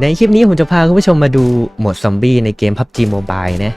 ในคลิปนี้ผมจะพาคุณผู้ชมมาดูโหมดซอมบี้ในเกม PUBG Mobile นะ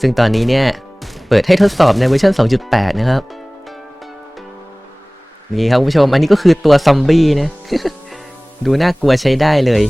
ซึ่งตอนนี้เนี่ย เปิดให้ทดสอบในเวอร์ชัน2.8 นะครับ นี่ครับคุณผู้ชม อันนี้ก็คือตัวซอมบี้นะ ดูน่ากลัวใช้ได้เลย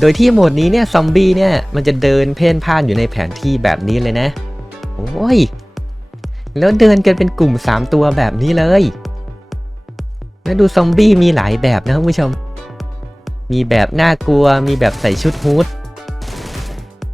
โดยที่โหมดนี้เนี่ยซอมบี้เนี่ย มันจะเดินเพ่นพ่านอยู่ในแผนที่แบบนี้เลยนะ โอ้ย แล้วเดินกันเป็นกลุ่ม 3 ตัวแบบนี้เลย แล้วดูซอมบี้มีหลายแบบนะครับคุณผู้ชม มีแบบน่ากลัว มีแบบใส่ชุดฮูด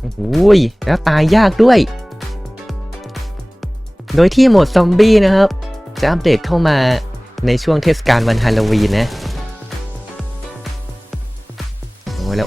โอ้โหยแล้วตายยากด้วย โดยที่โหมดซอมบี้นะครับ จะอัปเดตเข้ามาในช่วงเทศกาลวันฮาโลวีนนะโอ้แล้ว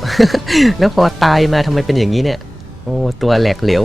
แล้วพอตายมาทำไมเป็นอย่างนี้เนี่ย โอ้ ตัวแหลกเหลว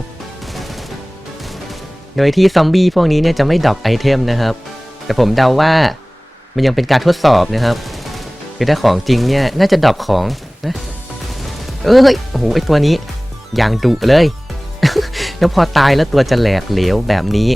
โดยที่ซอมบี้พวกนี้เนี่ยจะไม่ดรอปไอเทมนะครับ แต่ผมเดาว่ามันยังเป็นการทดสอบนะครับ คือถ้าของจริงเนี่ย น่าจะดรอปของนะ เอ้ยโอ้โหไอตัวนี้อย่างดุเลย แล้วพอตายแล้วตัวจะแหลกเหลวแบบนี้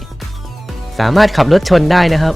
สามารถขับรถชนได้นะครับ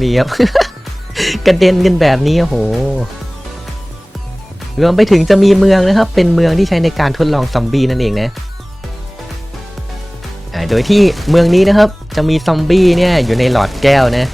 นี่ครับกระเด็นกันแบบนี้โอ้โหรวมไปถึงจะมีเมืองนะครับ เป็นเมืองที่ใช้ในการทดลองซอมบี้นั่นเองนะโดยที่เมืองนี้นะครับ จะมีซอมบี้เนี่ยอยู่ในหลอดแก้วนะ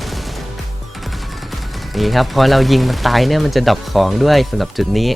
นี่ครับพอเรายิงมันตายเนี่ยมันจะดรอปของด้วยสำหรับจุดนี้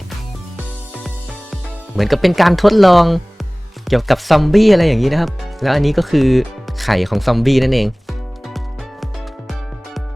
เหมือนกับเป็นการทดลองเกี่ยวกับซอมบี้อะไรอย่างนี้นะครับ แล้วอันนี้ก็คือไข่ของซอมบี้นั่นเอง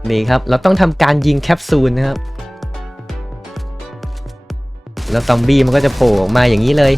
นี่ครับ เราต้องทำการยิงแคปซูลนะครับ แล้วซอมบี้มันก็จะโผล่ออกมาอย่างนี้เลย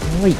โอ้ย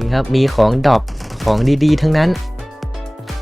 นี่ครับ มีของดรอปของดีๆ ทั้งนั้น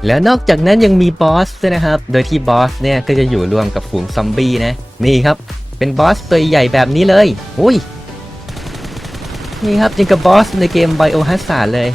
แล้วนอกจากนั้นยังมีบอสด้วยนะครับ โดยที่บอสเนี่ยก็จะอยู่รวมกับฝูงซอมบี้นะ นี่ครับ เป็นบอสตัวใหญ่แบบนี้เลย อุ้ย นี่ครับยังกับบอสในเกม Biohazard เลย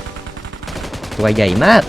ตัวใหญ่มาก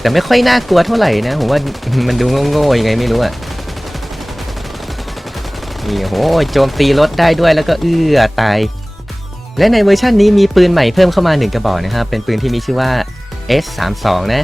แต่ไม่ค่อยน่ากลัวเท่าไหร่นะ ผมว่ามันดูโง่ๆยังไงไม่รู้อะนี่โหโจมตีรถได้ด้วยแล้วก็เอื้อตาย และในเวอร์ชันนี้มีปืนใหม่เพิ่มเข้ามาหนึ่งกระบอกนะครับ เป็นปืนที่มีชื่อว่า S32 นะ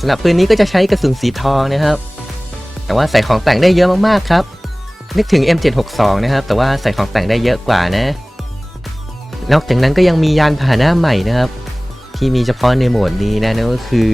สำหรับปืนนี้ก็จะใช้กระสุนสีทองนะครับ แต่ว่าใส่ของแต่งได้เยอะมากๆครับ นึกถึง M762 นะครับ แต่ว่าใส่ของแต่งได้เยอะกว่านะ นอกจากนั้นก็ยังมียานพาหนะใหม่นะครับ ที่มีเฉพาะในโหมดนี้นะนั่นก็คือ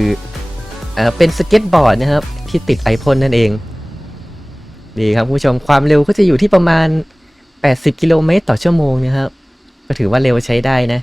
เออเป็นสเก็ตบอร์ดนะครับ ที่ติดไอพ่นนั่นเองดีครับผู้ชมความเร็วก็จะอยู่ที่ประมาณ 80 กิโลเมตรต่อชั่วโมงนะครับ ก็ถือว่าเร็วใช้ได้นะ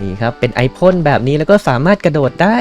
นี่ครับ เป็นไอพ่นแบบนี้แล้วก็สามารถกระโดดได้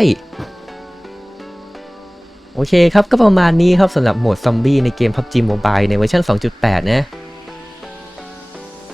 โอเคครับก็ประมาณนี้ครับสำหรับโหมดซอมบี้ในเกม PUBG Mobile ในเวอร์ชัน2.8 นะ